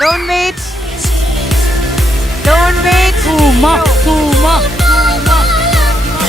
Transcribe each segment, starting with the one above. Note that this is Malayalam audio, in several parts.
Don't wait. Don't wait. Suma Suma Suma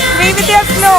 Sreevidya slow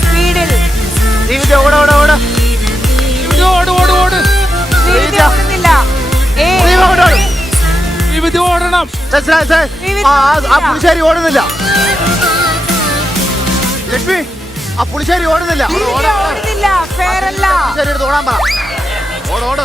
സ്പീഡിൽ ശ്രീവിദ്യ ഓട ഓട ഓട. ഓട് ഓട് ഓട്. ശ്രീവിദ്യ ഓടുന്നില്ല. ശ്രീവിദ്യ ഓടണം. ആ, പുളിശ്ശേരി ഓടുന്നില്ല. ലക്ഷ്മി ആ പുളിശ്ശേരി ഓടുന്നില്ല. ഓടാൻ പറ. ഓട് ഓട്.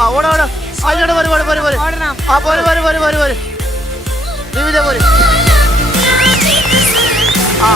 ആ ഓട ഓട്. ആ ഇങ്ങോട്ട് വരും വരും വരും വരും ആ പോര് പോര് പോര് പോര് പോര്. ശ്രീവിദ്യ പോര്. ആ.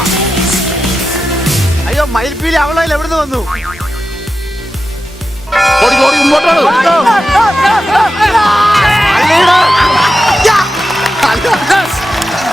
അയ്യോ മയിൽപ്പീലി അവളെ എവിടുന്ന് വന്നു? ഓടി ഓടി.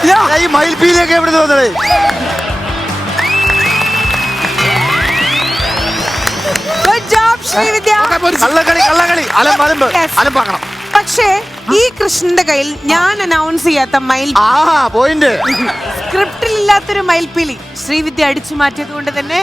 യാ, ഈ മയിൽപ്പീലിയൊക്കെ എവിടുന്ന് വന്നത് ഗുഡ് ജോബ് ശ്രീവിദ്യ. കള്ളക്കളി കള്ളക്കളി അലമ്പ് അലമ്പ്. അലമ്പാക്കണം. പക്ഷേ ഈ കൃഷ്ണന്റെ കയ്യിൽ ഞാൻ അനൗൺസ് ചെയ്യാത്ത മൈൽ പോയിന്റ്. സ്ക്രിപ്റ്റിൽ ഇല്ലാത്തൊരു മയിൽപ്പീലി ശ്രീവിദ്യ അടിച്ചു മാറ്റിയത് കൊണ്ട് തന്നെ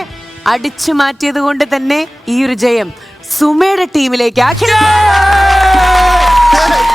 അടിച്ചു മാറ്റിയത് കൊണ്ട് തന്നെ ഈ ഒരു ജയം സുമയുടെ ടീമിലേക്ക് ആക്കി.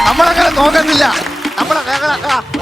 നമ്മളങ്ങനെ നോക്കുന്നില്ല. നമ്മളെ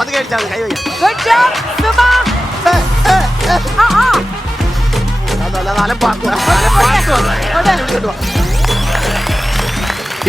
അത് കഴിച്ചാൽ മതി, കൈ വയ്ക്കാം.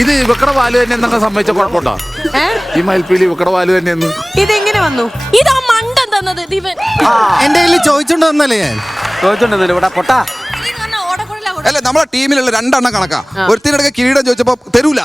ഇത് ഇവക്കടെ വാൽ തന്നെ എന്നൊക്കെ സമ്മതിച്ച കുഴപ്പമുണ്ടോ? ഈ മയിൽപ്പീലി ഇവക്കടെ വാൽ തന്നെ എന്ന്. ഇതെങ്ങനെ വന്നു? ഇതാ മണ്ടൻ തന്നത് എന്റെ കയ്യിൽ ചോദിച്ചോണ്ട് വന്നല്ലേ ഞാൻ? ചോദിച്ചോണ്ടെന്നില്ല ഇവിടെ? പൊട്ടാ. അല്ലെ അല്ല നമ്മളെ ടീമിലുള്ള രണ്ടെണ്ണം കണക്കാ. ഒരുത്തിനടുക്ക കിരീടം ചോദിച്ചപ്പോ തരൂല.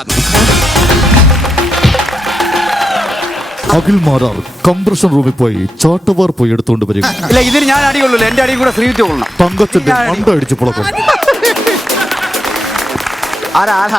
അഖിൽ മാരാർ കംപ്രഷൻ റൂമിൽ പോയി ചോട്ടവാർ പോയി എടുത്തുകൊണ്ട് വരിക. ഇല്ല ഇതിന് ഞാൻ അടി കൊള്ളൂല. എന്റെ അടി കൂടെ ശ്രീവിറ്റ് കൊള്ളണം. തങ്കത്തിന്റെ മണ്ട അടിച്ചു പുളക്കും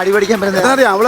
അടിപടിക്കാൻ പറ്റുന്നത് അവൾ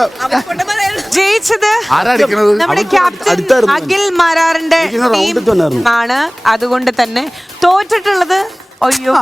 ജയിച്ചത് ആരാ അടിക്കണത്? നമ്മുടെ ക്യാപ്റ്റൻ അഖിൽ മാരാറിന്റെ ടീം ആണ്. അതുകൊണ്ട് തന്നെ തോറ്റിട്ടുള്ളത് അയ്യോ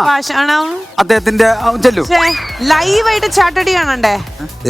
അദ്ദേഹത്തിന്റെ ലൈവ് ആയിട്ട് ലൈവായിട്ട് ചാട്ടടി കാണണ്ടേ?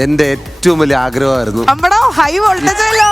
എന്റെ ഏറ്റവും വലിയ ആഗ്രഹമായിരുന്നു. നമ്മടോ ഹൈ വോൾട്ടേജ് അല്ലോ?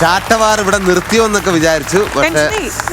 ചാട്ടവാർ ഇവിടെ നിർത്തിയോ എന്നൊക്കെ വിചാരിച്ചു പക്ഷെ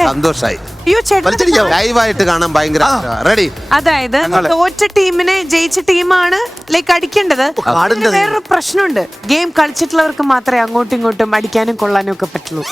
സന്തോഷായി. അയ്യോ ചേട്ടൻ ലൈവായിട്ട് കാണാൻ ഭയങ്കര റെഡി അതായത് തോറ്റ ടീമിനെ ജയിച്ച ടീമാണ് ലൈക്ക് അടിക്കേണ്ടത്. കാടിന്റെ വേറൊരു പ്രശ്നമുണ്ട്. ഗെയിം കളിച്ചിട്ടുള്ളവർക്ക് മാത്രമേ അങ്ങോട്ടും ഇങ്ങോട്ടും അടിക്കാനും കൊള്ളാനും ഒക്കെ പറ്റുള്ളൂ.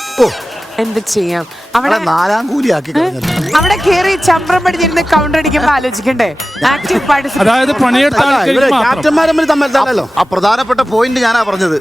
എന്ത് ചെയ്യാം? അവിടെ നാലാം കൂലിയാക്കി ആക്കി അവിടെ കേറി ചമ്പ്രം പഠിച്ചിരുന്ന് കൗണ്ടർ അടിക്കുമ്പോ ആലോചിക്കണ്ടേ? ആക്റ്റീവ് അതായത് പണിയെടുത്ത ആൾക്കാർക്ക് മാത്രം. ക്യാപ്റ്റന്മാർ തമ്മിൽ തമ്മിൽ ആ പ്രധാനപ്പെട്ട പോയിന്റ് ഞാനാ പറഞ്ഞത്?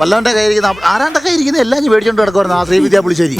വല്ലവന്റെ കയ്യിരിക്കുന്ന ആരാന്റെ കയ്യിരിക്കുന്ന എല്ലാം ഞാൻ മേടിച്ചോണ്ട് കിടക്കുവായിരുന്നു ആ ശ്രീവിദ്യ? പുളിശ്ശേരി.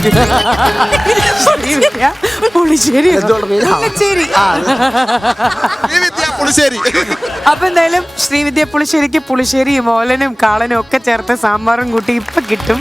പുളിശ്ശേരി. അപ്പൊ എന്തായാലും ശ്രീവിദ്യ പുളിശ്ശേരിക്ക് പുളിശ്ശേരിയും ഓലനും കാളനും ഒക്കെ ചേർത്ത് സാമ്പാറും കൂട്ടി ഇപ്പൊ കിട്ടും.